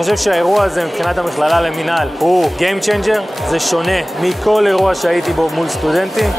חושב שהאירוע הזה מבחינת המכללה למינהל הוא Game Changer, זה שונה מכל אירוע שהייתי בו מול סטודנטים.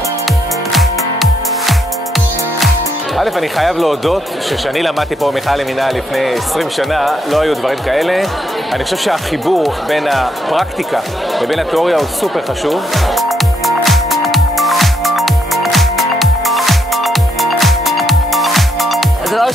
א', אני חייב להודות שכשאני למדתי פה במכלל למינהל לפני 20 שנה, לא היו דברים כאלה. אני חושב שהחיבור בין הפרקטיקה ובין התיאוריה הוא סופר חשוב.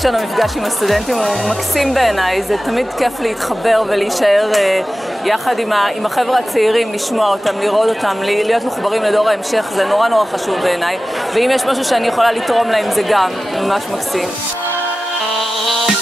הדבר הראשון, המפגש עם הסטודנטים הוא מקסים בעיניי, זה תמיד כיף להתחבר ולהישאר אה, יחד עם, ה, עם החבר'ה הצעירים, לשמוע אותם, לראות אותם, להיות מחוברים לדור ההמשך, זה נורא נורא חשוב בעיניי, ואם יש משהו שאני יכולה לתרום להם זה גם ממש מקסים.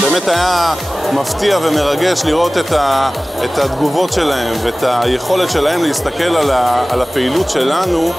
באמת היה מפתיע ומרגש לראות את, ה, את התגובות שלהם ואת היכולת שלהם להסתכל על, ה, על הפעילות שלנו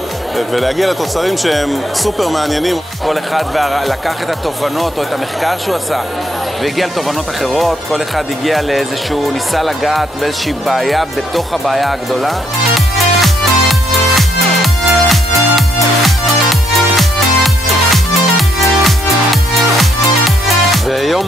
ולהגיע לתוצרים שהם סופר מעניינים. כל אחד לקח את התובנות או את המחקר שהוא עשה והגיע לתובנות אחרות, כל אחד הגיע לאיזשהו, ניסה לגעת באיזושהי בעיה בתוך הבעיה הגדולה.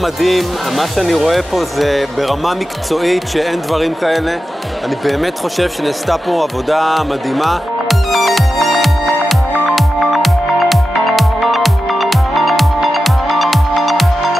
מדהים, מה שאני רואה פה זה ברמה מקצועית שאין דברים כאלה. אני באמת חושב שנעשתה פה עבודה מדהימה.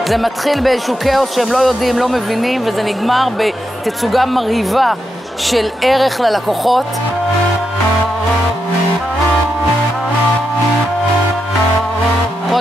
זה מתחיל באיזשהו כאוס שהם לא יודעים, לא מבינים, וזה נגמר בתצוגה מרהיבה של ערך ללקוחות.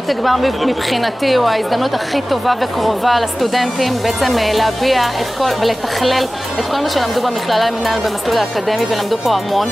הגמר מבחינתי הוא ההזדמנות הכי טובה וקרובה לסטודנטים בעצם אה, להביע את כל, ולתכלל את כל מה שלמדו במכללה למינהל במסלול האקדמי ולמדו פה המון.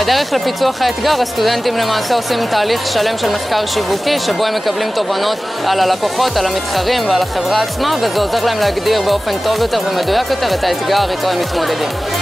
בדרך לפיצוח האתגר, הסטודנטים למעשה עושים תהליך שלם של מחקר שיווקי, שבו הם מקבלים תובנות על הלקוחות, על המתחרים ועל החברה עצמה, וזה עוזר להם להגדיר באופן טוב יותר ומדויק יותר את האתגר איתו הם מתמודדים.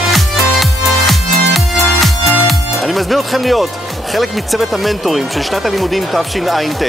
מזמין אתכם להיות חלק מצוות המנטורים של שנת הלימודים תשע"ט.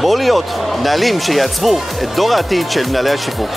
בואו להיות מנהלים שיעצבו את דור העתיד של מנהלי השיווק.